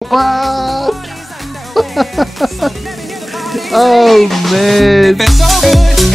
What? oh man. It's so good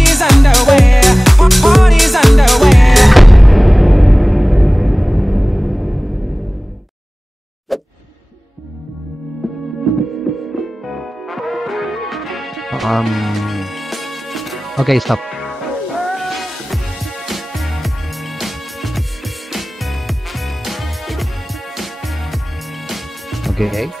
Okay.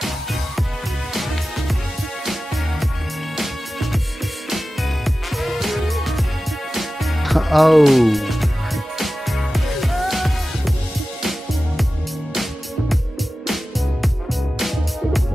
Oh.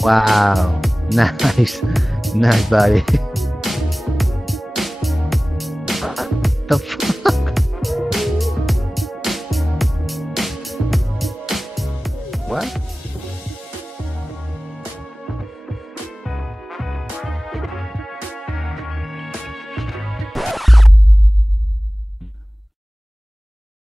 Wow. Nice. Nice, buddy. the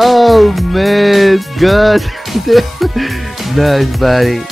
oh man, God. nice, buddy.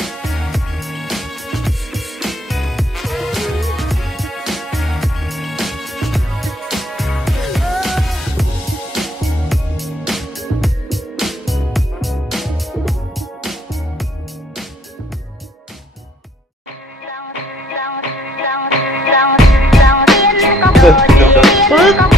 Man,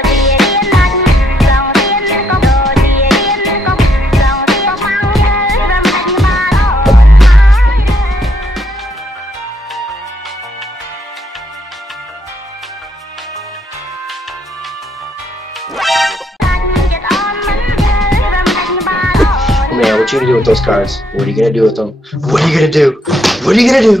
what you gonna do with those cards? What are you gonna do with them? What are you gonna do? What are you gonna do?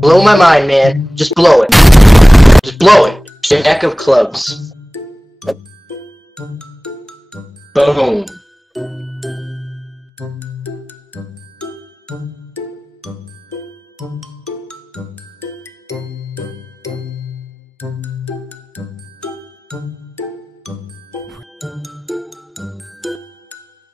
Blow my mind, man. Just blow it. Just blow it. Jack of clubs. Boom.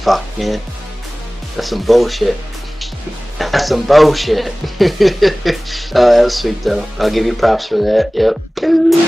Fuck, man. That's some bullshit. That's some bullshit. uh, that was sweet, though. I'll give you props for that. Yep.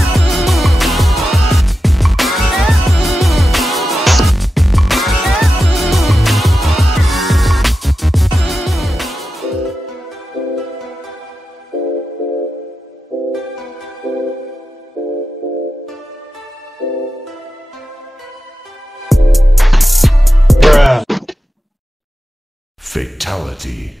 Fatality.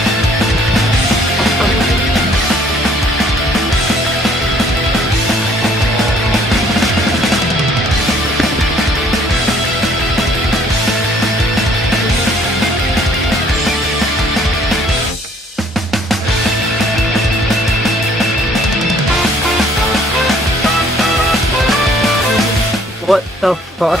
The fuck?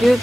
Good.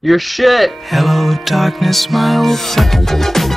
Your shit. Hello, darkness, my old friend.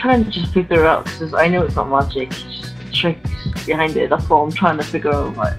Trying to just figure out because I know it's not magic, it's just tricks behind it. That's what I'm trying to figure out. Like,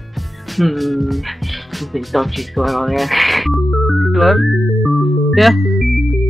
hmm, something dodgy's going on here. Hello? Yeah?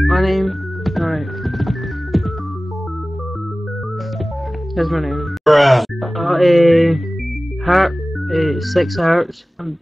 My name? Alright. Here's my name. Bruh. Uh, a heart, a six hearts. Um,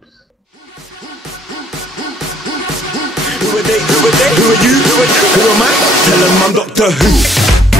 Who are they? Who are they? Who are you? Who are you? Who am I? Tell them I'm Doctor Who.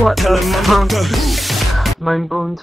What the fuck? Mind blown.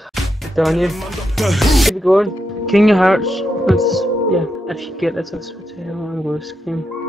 Down you. I'm Doctor Who. Keep going. King of Hearts. Let's, yeah, if you get this, that's what I'm going to scream.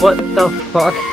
What the fuck?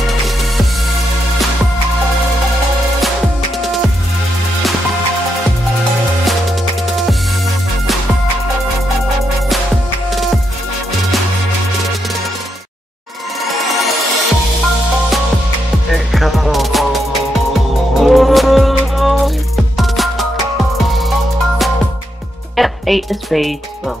Yep, eight the spade. Well,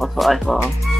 that's what I thought.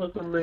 Good for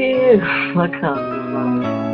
you. I can't do that.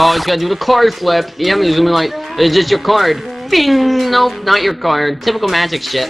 Oh, he's gotta do the card flip. Yeah, I'm zooming like, it's just your card. Bing! Nope, not your card. Typical magic shit.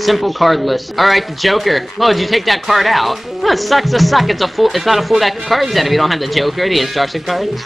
Simple cardless. Alright, the Joker. Oh, did you take that card out? It sucks to suck. It's a full it's not a full deck of cards then if you don't have the Joker, the instruction cards.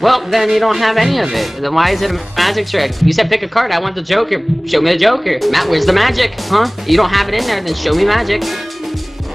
Well, then you don't have any of it. Then why is it a magic trick? You said pick a card, I want the Joker. Show me the Joker. Matt, where's the magic? Huh? You don't have it in there, then show me magic.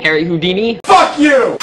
Harry Houdini. Fuck you!